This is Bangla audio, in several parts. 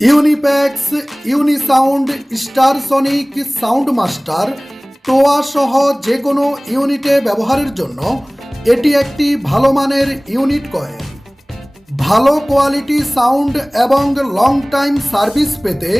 ইউনিপ্যাক্স, ইউনিসাউন্ড স্টারসনিক সাউন্ড মাস্টার, টোয়া সহ যে কোনো ইউনিটে ব্যবহারের জন্য এটি একটি ভালো মানের ইউনিট কয়েন ভালো কোয়ালিটি সাউন্ড এবং লং টাইম সার্ভিস পেতে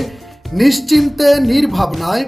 নিশ্চিন্তে নির্ভাবনায়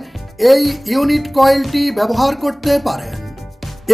এই ইউনিট কয়েলটি ব্যবহার করতে পারেন।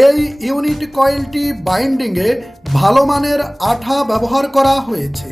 এই ইউনিট কয়েলটি বাইন্ডিংয়ে ভালো মানের আঠা ব্যবহার করা হয়েছে,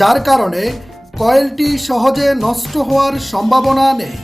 যার কারণে কয়েলটি সহজে নষ্ট হওয়ার সম্ভাবনা নেই।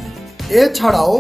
এছাড়াও,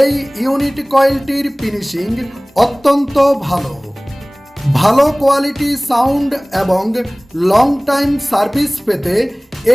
এই ইউনিট কয়েলটির ফিনিশিং অত্যন্ত ভালো। ভালো কোয়ালিটি সাউন্ড এবং লং টাইম সার্ভিস পেতে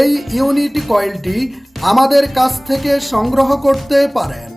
এই ইউনিট কয়েলটি আমাদের কাছ থেকে সংগ্রহ করতে পারেন।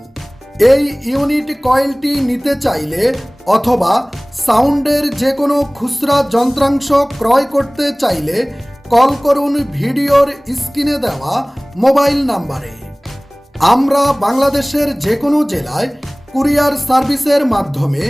এই ইউনিট কয়েলটি নিতে চাইলে অথবা সাউন্ডের যে কোনো খুচরা যন্ত্রাংশ ক্রয় করতে চাইলে কল করুন ভিডিওর স্ক্রিনে দেওয়া মোবাইল নাম্বারে। আমরা বাংলাদেশের যে কোনো জেলায় কুরিয়ার সার্ভিসের মাধ্যমে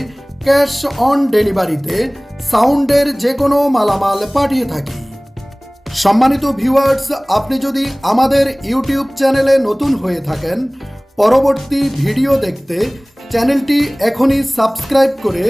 ক্যাশ অন ডেলিভারিতে সাউন্ডের যে কোনো মালামাল পাঠিয়ে থাকি। সম্মানিত ভিউয়ার্স, আপনি যদি আমাদের ইউটিউব চ্যানেলে নতুন হয়ে থাকেন, পরবর্তী ভিডিও দেখতে চ্যানেলটি এখনই সাবস্ক্রাইব করে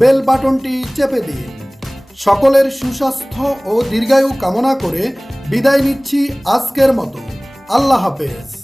বেল বাটনটি চেপে দিন। সকলের সুস্বাস্থ্য ও দীর্ঘায়ু কামনা করে বিদায় নিচ্ছি আজকের মতো। আল্লাহ হাফেজ।